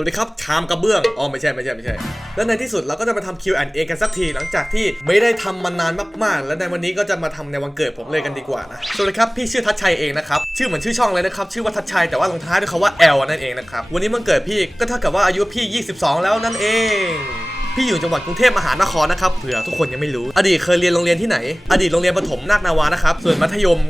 สวัสดีครับชามกระเบื้องอ๋อไม่ใช่ไม่ใช่ไม่ใช่ แล้วในที่สุดเราก็จะมาทำ Q&A กันสักทีหลังจากที่ไม่ได้ทำมานานมากๆ และในวันนี้ก็จะมาทำในวันเกิดผมเลยกันดีกว่านะสวัสดีครับพี่ชื่อทัชชัยเองนะครับชื่อเหมือนชื่อช่องเลยนะครับชื่อว่าทัชชัยแต่ว่าลงท้ายด้วยคำว่า L นั่นเองนะครับวันนี้มันเกิดพี่ก็เท่ากับว่าอายุพี่ 22 แล้วนั่นเอง พี่อยู่จังหวัดกรุงเทพมหานครนะครับเผื่อทุกคนยังไม่รู้ อดีตเคยเรียนโรงเรียนที่ไหน อดีตโรงเรียนประถมนาคนาวานะครับส่วนมัธยม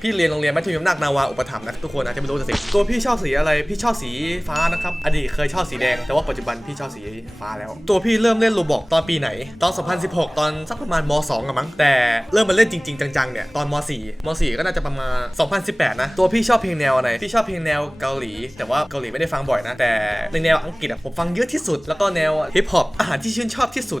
พี่เรียนโรงเรียนมัธยมนาคนาวาอุปถัมภ์นะทุกคนอาจจะไม่รู้แต่สิตัวพี่ชอบสีอะไรพี่ชอบสีฟ้านะครับอดีตเคยชอบสีแดงแต่ว่าปัจจุบันพี่ชอบสีฟ้าแล้ว ตัวพี่เริ่มเล่นโรบอกตอนปีไหน ตอน 2016 ตอนสักประมาณม2อะมั้งแต่เริ่มมาเล่นจริงๆจังๆเนี่ยตอนม 4ม 4 ก็น่าจะประมาณ 2018 นะ ตัวพี่ชอบเพลงแนวอะไรพี่ชอบเพลงแนวเกาหลี แต่ว่าเกาหลีไม่ได้ฟังบ่อยนะแต่ในแนวอังกฤษอะผมฟังเยอะที่สุดแล้วก็แนวฮิปฮอปอาหารที่ชื่นชอบที่สุด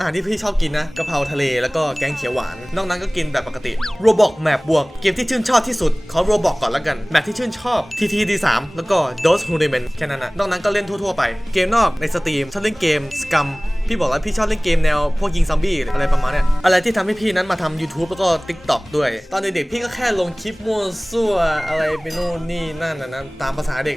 อ่ารที่พี่ชอบกินนะกะเพราทะเลแล้วก็แกงเขียวหวาน นอกนั้นก็กินแบบปกติโรบอกแมปบวกเกมที่ชื่นชอบที่สุดขอโรบอกก่อนแล้วกันแมปที่ชื่นชอบ TTD3 แล้วก็ Dose h u r i m e n แค่นั้นนะนอกนั้นก็เล่นทั่วๆไป เกมนอกในสตรีมชอบเล่นเกมสกัม พี่บอกแล้วพี่ชอบเล่นเกมแนวพวกยิงซอมบี้อะไรประมาณเนี้ยอะไรที่ทำให้พี่นั้นมาทำ YouTube แล้วก็ TikTok ด้วย ตอนเด็กๆพี่ก็แค่ลงคลิปมั่วซั่วอะไรไปนู่นนี่นั่นนะนตามภาษาเด็ก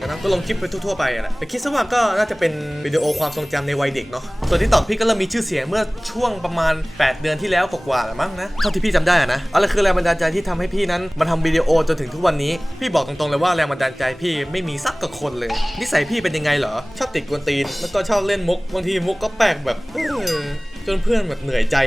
นะก็ลงคลิปไปทั่วๆไปอะแหละแต่คิดซะว่าก็น่าจะเป็นวิดีโอความทรงจำในวัยเด็กเนาะส่วนที่ตอกพี่ก็เริ่มมีชื่อเสียงเมื่อช่วงประมาณ 8 เดือนที่แล้วกว่าๆแหละมั้งนะเท่าที่พี่จำได้นะอะไรคือแรงบันดาลใจที่ทำให้พี่นั้นมาทำวิดีโอจนถึงทุกวันนี้ พี่บอกตรงๆเลยว่าแรงบันดาลใจพี่ไม่มีสักกับคนเลย นิสัยพี่เป็นยังไงเหรอชอบติดกวนตีนแล้วก็ชอบเล่นมุกบางทีมุกก็แปลกแบบเออจนเพื่อนแบบเหนื่อยใจ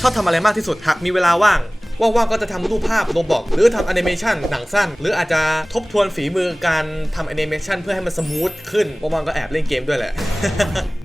ชอบทำอะไรมากที่สุดหากมีเวลาว่างว่างๆก็จะทำรูปภาพโรบอก หรือทำแอนิเมชันหนังสั้น หรืออาจจะทบทวนฝีมือการทำแอนิเมชันเพื่อให้มันสมูทขึ้นว่างๆก็แอบเล่นเกมด้วยแหละ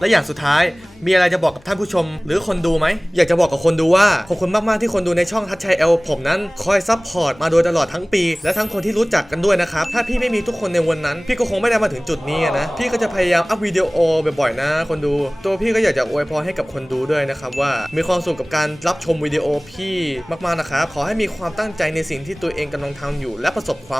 และอย่างสุดท้าย มีอะไรจะบอกกับท่านผู้ชม หรือคนดูไหม อยากจะบอกกับคนดูว่าขอบคุณมากๆที่คนดูในช่องทัชชัยเอลผมนั้นคอยซัพพอร์ตมาโดยตลอดทั้งปี และทั้งคนที่รู้จักกันด้วยนะครับ ถ้าพี่ไม่มีทุกคนในวันนั้น พี่ก็คงไม่ได้มาถึงจุดนี้นะ พี่ก็จะพยายามอัพวิดีโอบ่อยๆนะ คนดู ตัวพี่ก็อยากจะอวยพรให้กับคนดูด้วยนะครับว่ามีความสุขกับการรับชมวิดีโอพี่มากๆนะครับขอให้มีความตั้งใจในสิ่งที่ตัวเองกำลังทำอยู่ และประสบควา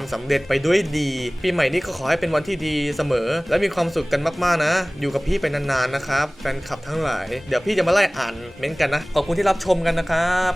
มสำเร็จไปด้วยดีปีใหม่นี้ก็ขอให้เป็นวันที่ดีเสมอ และมีความสุขกันมากๆนะ อยู่กับพี่ไปนานๆนะครับแฟนคลับทั้งหลาย เดี๋ยวพี่จะมาไล่อ่านเม้นต์กันนะ ขอบคุณที่รับชมกันนะครับ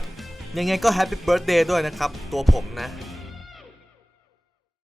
ยังไงก็แฮปปี้เบิร์ดเดย์ด้วยนะครับ ตัวผมนะ